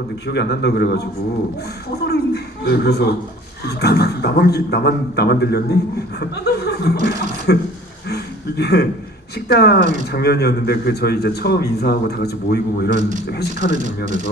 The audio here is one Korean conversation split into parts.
봤는데 기억이 안 난다 그래가지고 어, 더 소름인데. 네 그래서 이게 나만 나만 기, 나만 나만 들렸니? 이게 식당 장면이었는데 그 저희 이제 처음 인사하고 다 같이 모이고 뭐 이런 이제 회식하는 장면에서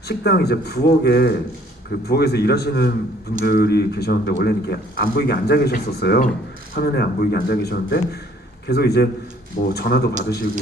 식당 이제 부엌에 그 부엌에서 일하시는 분들이 계셨는데 원래 는 이렇게 안 보이게 앉아 계셨었어요 화면에 안 보이게 앉아 계셨는데 계속 이제 뭐 전화도 받으시고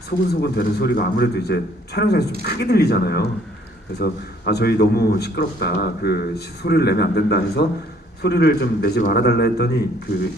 소근소근 되는 소리가 아무래도 이제 촬영장에서 좀 크게 들리잖아요. 그래서 아 저희 너무 시끄럽다. 그 시- 소리를 내면 안 된다 해서 소리를 좀 내지 말아달라 했더니 그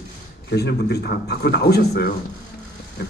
계시는 분들이 다 밖으로 나오셨어요.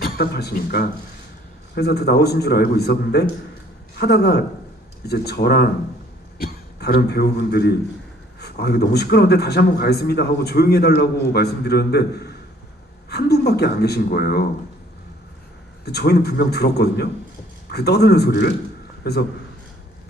답답하시니까. 그래서 다 나오신 줄 알고 있었는데 하다가 이제 저랑 다른 배우분들이 아 이거 너무 시끄러운데 다시 한번 가겠습니다 하고 조용히 해달라고 말씀드렸는데 한 분밖에 안 계신 거예요 근데 저희는 분명 들었거든요 그 떠드는 소리를 그래서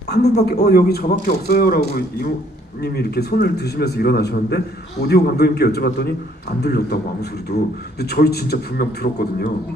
한 분밖에 어 여기 저밖에 없어요라고 이모님이 이렇게 손을 드시면서 일어나셨는데 오디오 감독님께 여쭤봤더니 안 들렸다고 아무 소리도 근데 저희 진짜 분명 들었거든요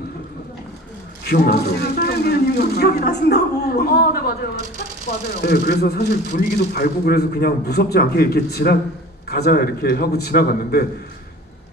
기억나죠? 지금 서영기님이 기억이 나신다고. 어, 네 맞아요, 맞아요. 맞아요. 네 그래서 사실 분위기도 밝고 그래서 그냥 무섭지 않게 이렇게 지나가자 이렇게 하고 지나갔는데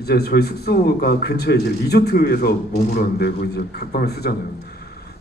이제 저희 숙소가 근처에 이제 리조트에서 머물었는데 거기 이제 각방을 쓰잖아요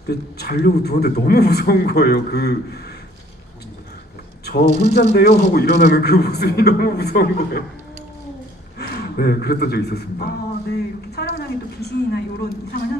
근데 자려고 누웠는데 너무 무서운 거예요 그 저 혼자인데요 하고 일어나는 그 모습이 너무 무서운 거예요. 네, 그랬던 적이 있었습니다. 아, 네. 이렇게 촬영장에 또 귀신이나 이런 이상한